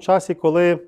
часі, коли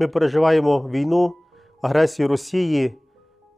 ми переживаємо війну, агресію Росії,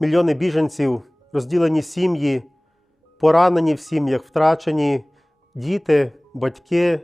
мільйони біженців, розділені сім'ї, поранені в сім'ях, втрачені діти, батьки,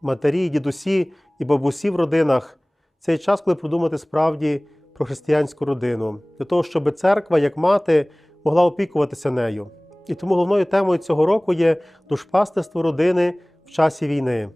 матері, дідусі і бабусі в родинах, цей час, коли продумати справді про християнську родину, для того, щоб церква, як мати, могла опікуватися нею. І тому головною темою цього року є душпастерство родини в часі війни.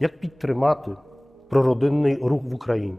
Як підтримати прородинний рух в Україні?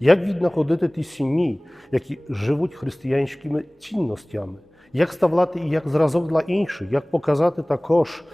Як віднаходити ті сім'ї, які живуть християнськими цінностями? Як ставати і як зразок для інших? Як показати також,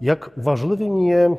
як важливим є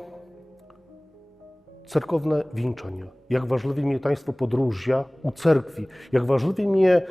церковне вінчання, як важливим є таństwo подружжя у церкві, як важливим є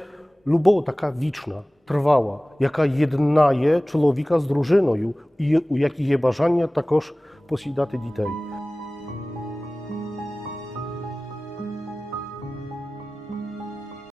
любов така вічна, trwała, яка єднає чоловіка з дружиною і у якій є бажання також посідати дітей.